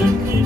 you.